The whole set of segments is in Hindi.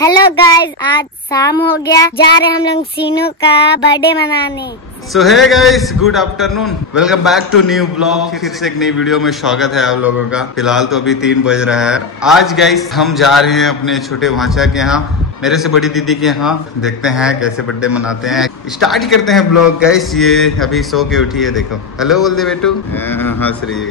हेलो गाइस आज शाम हो गया। जा रहे हम लोग सीनू का बर्थडे मनाने। सो है guys good afternoon welcome back to new blog फिर से एक नई वीडियो में स्वागत है आप लोगों का। फ़िलहाल तो अभी तीन बज रहा है। आज गाइस हम जा रहे हैं अपने छोटे भाचा के यहाँ। मेरे से बड़ी दीदी के यहाँ। देखते हैं कैसे बर्थडे मनाते हैं। स्टार्ट करते हैं ब्लॉग गाइस ये अभी सो के उठी है देखो। हेलो बोल दे बेटू। हाँ, हंस रही है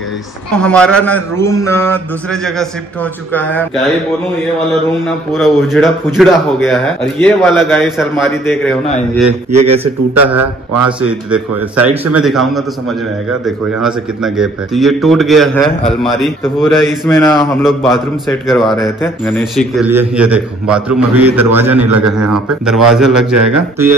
गाइस तो हमारा ना रूम ना दूसरे जगह शिफ्ट हो चुका है। गाय बोलूँ ये वाला रूम ना पूरा उजड़ा फुजड़ा हो गया है। और ये वाला गाइस अलमारी देख रहे हो ना ये ये कैसे टूटा है। वहाँ से देखो साइड से मैं दिखाऊँगा तो समझ में आएगा। देखो यहाँ से कितना गैप है। तो ये टूट गया है अलमारी। तो पूरा इसमें ना हम लोग बाथरूम सेट करवा रहे थे। गणेशी के लिए ये देखो बाथरूम अभी दरवाज़ा नहीं लगा है यहाँ पे। दरवाज़ा लग जाएगा। तो ये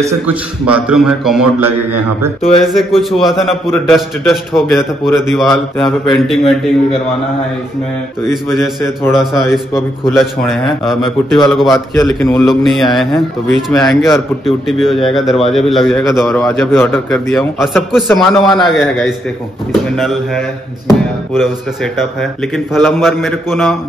ऐसे कुछ बाथरूम है कॉमोड लगेगा यहाँ पे। तो ऐसे कुछ हुआ था ना पूरा डस्ट डस्ट हो गया था पूरा दीवार। तो यहाँ पे पेंटिंग वेंटिंग भी करवाना है इसमें। तो इस वजह से थोड़ा सा इसको अभी खुला छोड़े हैं। मैं पुट्टी वालों को बात किया लेकिन उन लोग नहीं आए हैं। तो बीच में आएँगे और पुट्टी उट्टी भी हो जाएगा दरवाज़ा भी लग जाएगा दरवाज़ा भी ऑर्डर कर दिया हूँ। और सब कुछ सामान वामान आ गया है गाइस देखो। इसमें नल है इसमें पूरा उसका सेटअप है। लेकिन फलम्बर मेरे को ना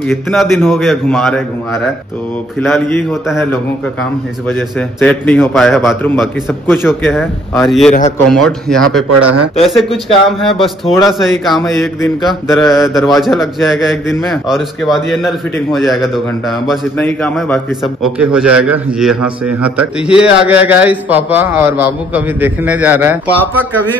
इतना दिन हो गया घुमा रहे घुमा रहा। है तो फ़िलहाल यही होता है लोगों का काम इस वजह से सेट नहीं हो पाया है बाथरूम बाकी सब कुछ ओके है। और ये रहा कॉमोड यहाँ पे पड़ा है। तो ऐसे कुछ काम है बस थोड़ा सा ही काम है एक दिन का। दर, दरवाज़ा लग जाएगा एक दिन में और उसके बाद ये नल फिटिंग हो जाएगा दो घंटा। बस इतना ही काम है बाकी सब ओके हो जाएगा ये यहाँ से यहाँ तक। तो ये आ गया गाइस पापा और बाबू कभी देखने जा रहा है। पापा कभी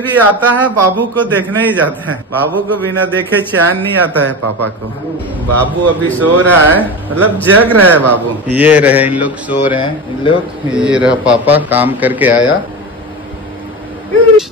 भी आता है बाबू को देखने ही जाता है। बाबू को बिना देखे चैन नहीं आता है पापा को। बाबू अभी सो रहा है मतलब जग रहा है बाबू। ये रहे इन लोग सो रहे हैं। लोग ये रहा पापा काम करके आया।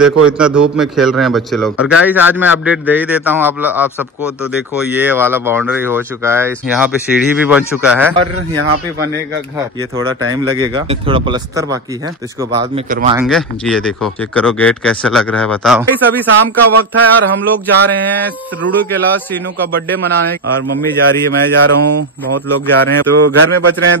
देखो, इतना धूप में खेल रहे हैं बच्चे लोग। और गाइस आज मैं अपडेट दे ही देता हूँ आप आप सबको। तो देखो, ये वाला बाउंड्री हो चुका है। यहाँ पे सीढ़ी भी बन चुका है। और यहाँ पे बनेगा घर। ये थोड़ा टाइम लगेगा। थोड़ा प्लस्तर बाकी है। तो इसको बाद में करवाएँगे। जी, ये देखो चेक करो गेट कैसे लग रहा है, बताओ। अभी शाम का वक्त है और हम लोग जा रहे हैं रुडू के लाश सीनू का बर्थडे मनाने। और मम्मी जा रही है, मैं जा रहा हूँ। बहुत लोग जा रहे हैं। तो घर में बच रहे हैं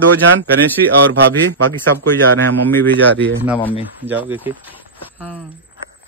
दो जन, गणेशी और भाभी। बाकी सब कोई जा रहे हैं। मम्मी भी जा रही है। ना, मम्मी? जाओ देखिए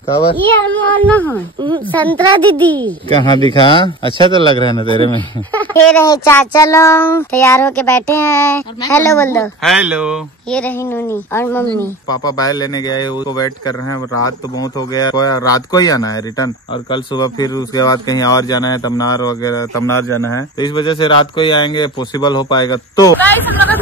कावर? ये संतरा दीदी। कहाँ दिखा? अच्छा तो लग रहा है ना तेरे में। ये रहे चाचा लोग तैयार होके बैठे हैं। हेलो बोल दो। हेलो। ये रही नूनी और मम्मी। पापा बाहर लेने गए उसको वेट कर रहे हैं। रात तो बहुत हो गया रात को ही आना है रिटर्न और कल सुबह फिर उसके बाद कहीं और जाना है तमनार वगैरह तमनार जाना है। तो इस वजह से रात को ही आएँगे। पॉसिबल हो पाएगा तो। हम लोग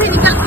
निकल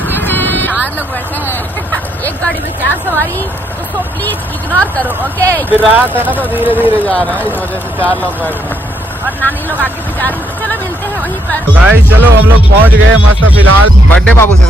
एक गाड़ी में चार सवारी तो उसको प्लीज़ इग्नोर करो ओके फिर रात है ना तो धीरे धीरे जा रहे हैं इस वजह से चार लोग बैठ रहे हैं। और नानी लोग आगे भी जा रही हैं तो चलो मिलते हैं वहीं पर। तो भाई चलो हम लोग पहुँच गए मस्त फ़िलहाल बर्थडे बाबू से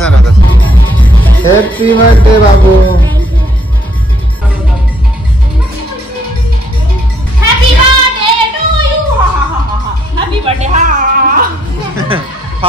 हैप्पी बर्थडे बाबू। हैप्पी बर्थडे हाँ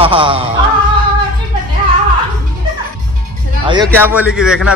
हाँ हाँ। हैप्पी बर्थडे आइयो क्या बोली कि देखना।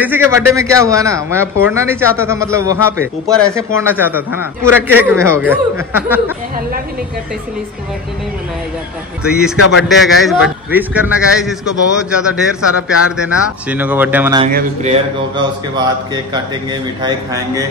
जी के बर्थडे में क्या हुआ ना मैं फोड़ना नहीं चाहता था मतलब वहाँ पे। ऊपर ऐसे फोड़ना चाहता था ना पूरा केक में हो गया। हल्ला भी नहीं करते इसलिए इसका बर्थडे नहीं मनाया जाता है। तो इसका बर्थडे है गाइस विश करना गाइस इसको बहुत ज़्यादा ढेर सारा प्यार देना। सीनू का बर्थडे मनाएँगे अभी प्रेयर होगा उसके बाद केक काटेंगे मिठाई खाएँगे।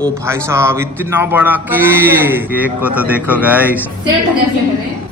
ओ भाई साहब इतना बड़ा केक। केक को तो देखो गाइस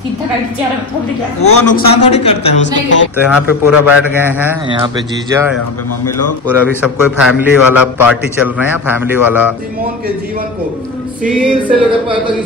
वो नुकसान थोड़ी करते हैं उसको तो यहाँ पे पूरा बैठ गए हैं यहाँ पे जीजा यहाँ पे मम्मी लोग। और अभी सब कोई फैमिली वाला पार्टी चल रहे हैं फैमिली वाला। सिमोन के जीवन को सीन से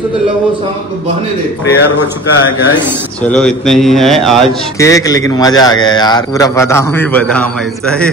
तो लहो शाम बहने दे प्रेयर हो चुका है गाइस चलो इतने ही है। आज केक लेकिन मज़ा आ गया यार। पूरा बादाम ही बादाम है सही।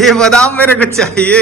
ये बादाम मेरे को चाहिए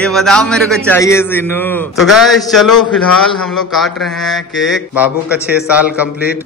ये बादाम मेरे को चाहिए सीनू तो गाइस चलो फ़िलहाल हम लोग काट रहे हैं केक बाबू का छह साल कंप्लीट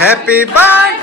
हैप्पी बर्थडे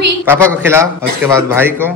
भी। पापा को खिला उसके बाद भाई को।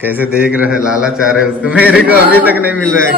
कैसे देख रहे हैं लाला चाह रहे उसको। मेरे को अभी तक नहीं मिल रहा है।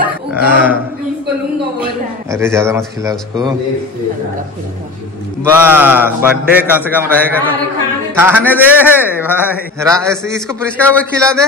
है। अरे ज़्यादा मत खिला उसको। बस बर्थडे कम से कम रहेगा तो। खाने दे भाई। इसको पुरस्कार वो खिला दे।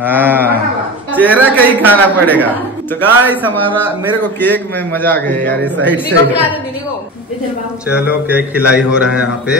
हाँ। चेहरा कहीं खाना पड़ेगा। तो गाइस हमारा मेरे को केक में मज़ा आ गया यार इस साइड से। को चलो केक खिलाई हो रहा है यहाँ पे।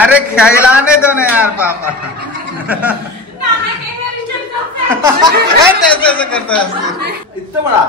अरे खिलाने दो ना यार पापा। ऐसे ऐसे करता है इतना बड़ा?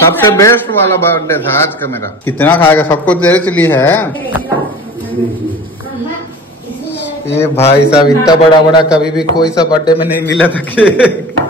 सबसे बेस्ट वाला बर्थडे था आज का मेरा। कितना खाएगा? सबको तेरे से ली है ये भाई साहब इतना बड़ा बड़ा कभी भी कोई सा बर्थडे में नहीं मिला था केक।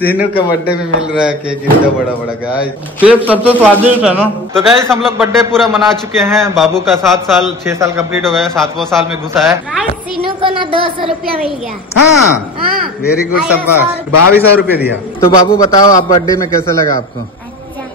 सीनू का बर्थडे में मिल रहा है केक इतना बड़ा बड़ा गाइस केक सबसे स्वादिष्ट है ना? तो गाइस हम लोग बर्थडे पूरा मना चुके हैं। बाबू का सात साल छह साल कंप्लीट हो गया सातवां साल में घुसा है। सीनू को ना दो सौ रूपया मिल गया। हाँ? हाँ। वेरी गुड आया सब्बा सौ बाईस सौ रूपए दिया। तो बाबू बताओ आप बर्थडे में कैसा लगा आपको?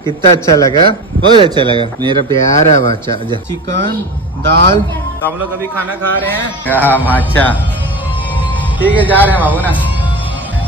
कितना अच्छा लगा? बहुत अच्छा लगा। मेरा प्यारा बच्चा चिकन दाल। तो हम लोग अभी खाना खा रहे हैं। हाँ अच्छा ठीक है जा रहे हैं बाबू ना।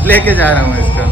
लेके जा रहा हूँ इसको।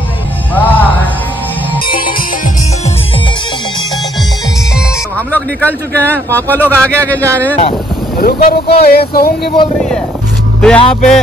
तो हम लोग निकल चुके हैं। पापा लोग आगे आगे जा रहे हैं। रुको रुको ये सोऊँगी बोल रही है। तो यहाँ पे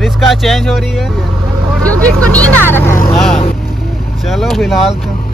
रिस्का चेंज हो रही है। क्योंकि इसको नींद आ रहा है। हाँ। चलो फ़िलहाल तो।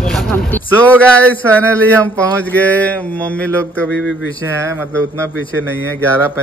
सो गाइस फाइनली हम पहुँच गए। मम्मी लोग तो अभी भी पीछे हैं मतलब उतना पीछे नहीं है। ग्यारह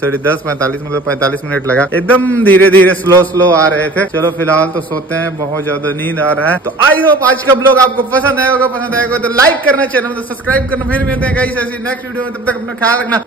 सॉरी दस पैंतालीस मतलब पैंतालीस मिनट लगा। एकदम धीरे धीरे स्लो स्लो आ रहे थे। चलो फ़िलहाल तो सोते हैं, बहुत ज़्यादा नींद आ रहा है। तो आई होप आज का ब्लॉग आपको पसंद आया होगा। पसंद आएगा तो लाइक करना चैनल तो सब्सक्राइब करना। फिर मिलते हैं गाइस ऐसी नेक्स्ट वीडियो में। तब तक अपना ख्याल रखना।